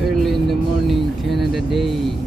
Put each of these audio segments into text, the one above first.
early in the morning Canada Day.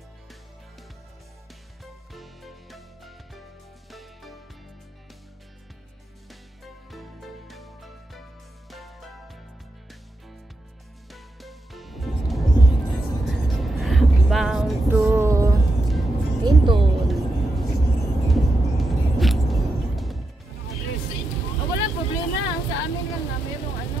Amin lang na mayroong ano.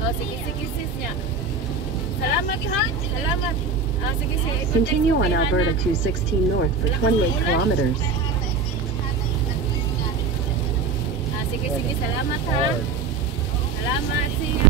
Oh, sige, sige, sis niya. Salamat ha. Salamat. Ah, sige, sige. Continue on Ipag-text ko kay Alberta Hana. 216 North for 28 kilometers. Ah, sige, sige. Salamat ha. Salamat. See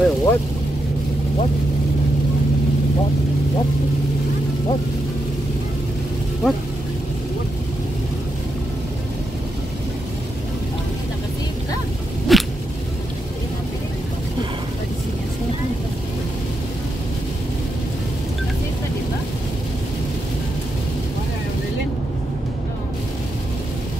Wait, what?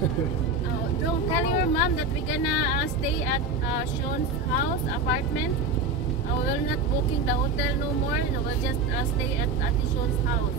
Oh, don't tell your mom that we're gonna uh, stay at uh, Sean's house apartment. Uh, we're not booking the hotel no more. No, we'll just uh, stay at Ate Sean's house.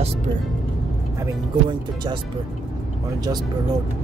Jasper. I mean, going to Jasper. On Jasper Road.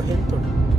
I